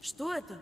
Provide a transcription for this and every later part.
Что это?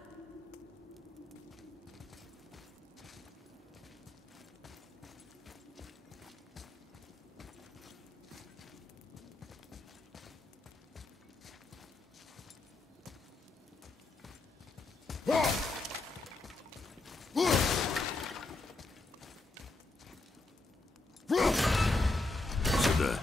Сюда.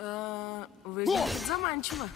Э, выглядит заманчиво.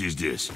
Жди здесь.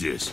Здесь.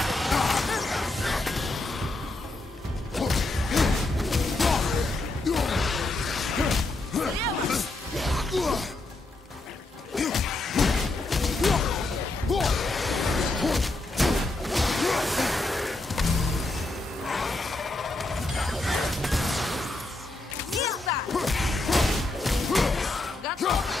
That's.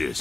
Жди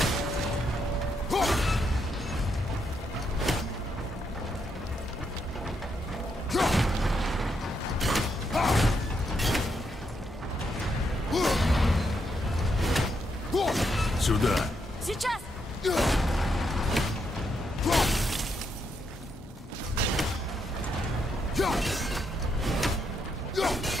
Go!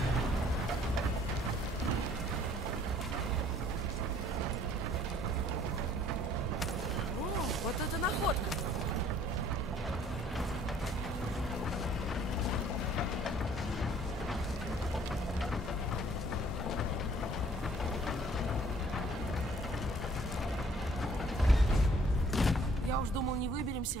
Думал, не выберемся.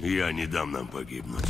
Я не дам нам погибнуть.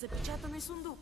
Запечатанный сундук.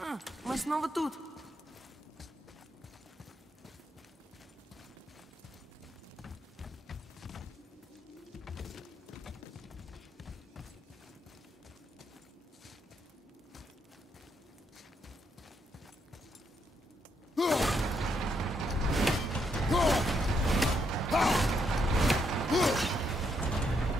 А, мы снова тут.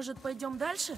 Может, пойдем дальше?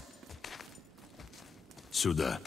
Сюда.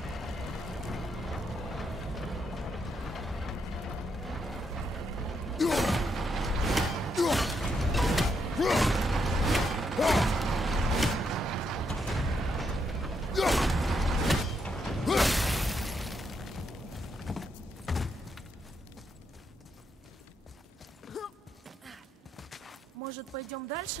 Может, пойдем дальше?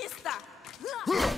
Lista! Hum.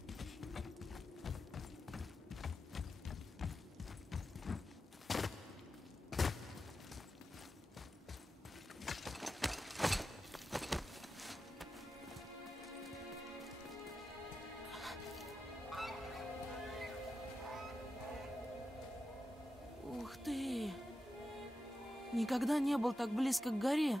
Никогда не был так близко к горе.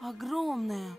Огромная.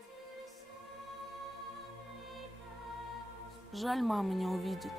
Жаль, мама не увидит.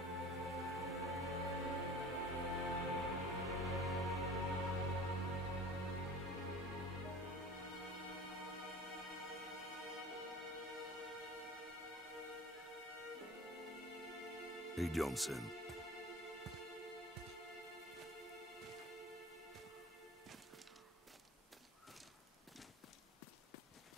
Идем, сын.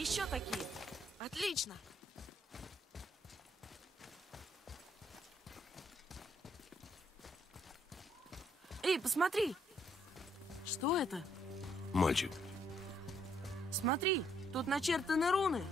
Еще такие. Отлично. Эй, посмотри. Что это? Мальчик, Смотри, тут начертаны руны.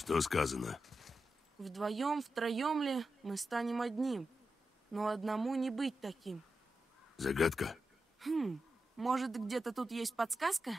Что сказано? Вдвоем, втроем ли мы станем одним, но одному не быть таким. Загадка? Хм, может, где-то тут есть подсказка?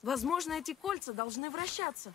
Возможно, эти кольца должны вращаться.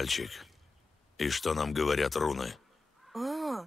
Мальчик, и что нам говорят руны? А,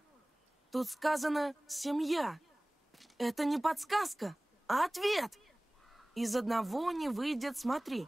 тут сказано «семья». Это не подсказка, а ответ. Из одного не выйдет, смотри.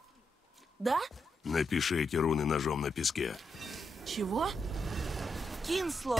Да? Напиши эти руны ножом на песке. Чего? Кинслоу.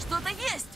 Что-то есть!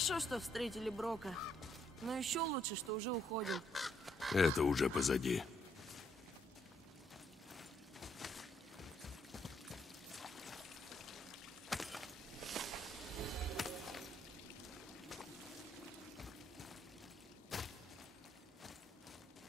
Хорошо, что встретили Брока. Но еще лучше, что уже уходим. Это уже позади.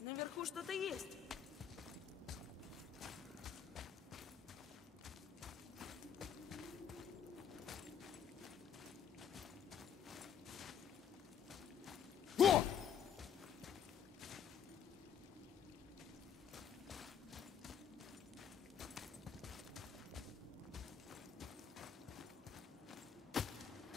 Наверху что-то есть.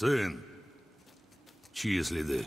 Сын, чьи следы?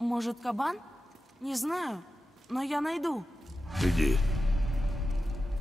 Может, кабан? Не знаю, но я найду. Иди.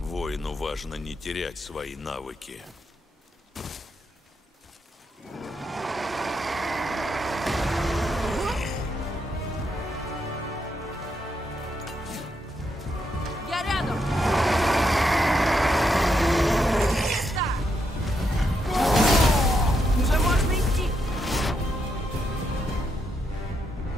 Воину важно не терять свои навыки.